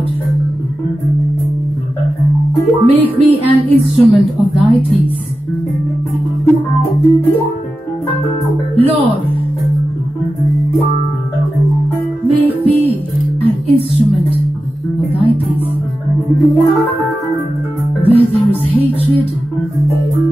Lord, make me an instrument of thy peace. Lord, make me an instrument of thy peace. Where there is hatred,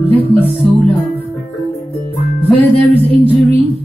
let me sow love. Where there is injury,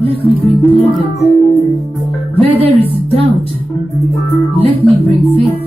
let me bring pardon. Where there is let me bring faith.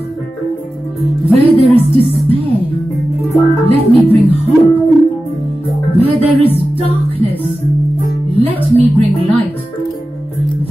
Where there is despair, let me bring hope. Where there is darkness, let me bring light.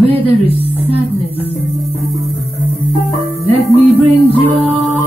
Where there is sadness, let me bring joy.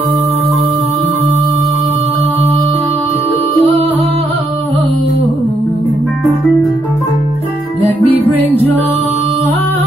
Let me bring joy.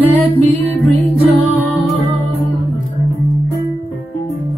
Let me bring joy.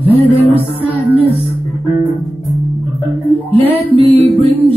Where there is sadness, let me bring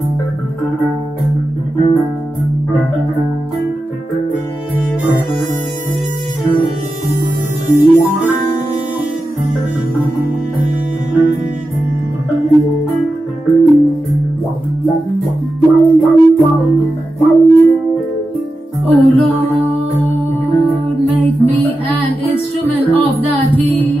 Oh Lord, make me an instrument of thy peace.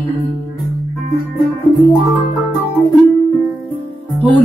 Oh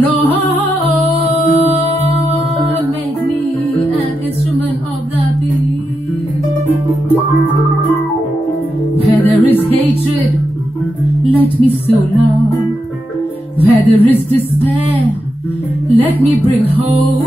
Lord, make me an instrument of thy peace. Where there is hatred, let me sow love. Where there is despair, let me bring hope.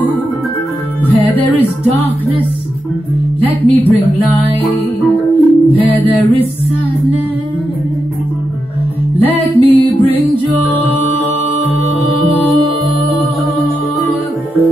Where there is darkness, let me bring light where there is sadness. Let me bring joy.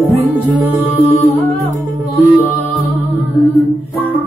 Bring joy.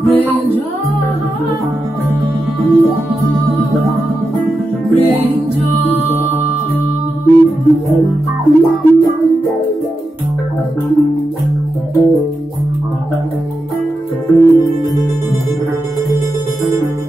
Bring joy. Bring joy. Bring joy. Thank you.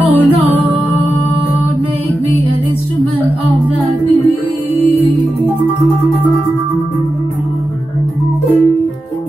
Oh Lord, make me an instrument of thy peace.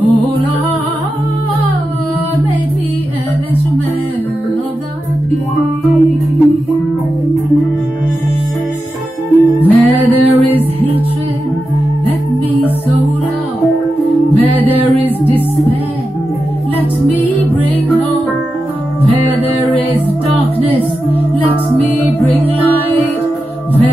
Oh Lord, make me an instrument of thy peace.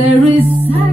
There is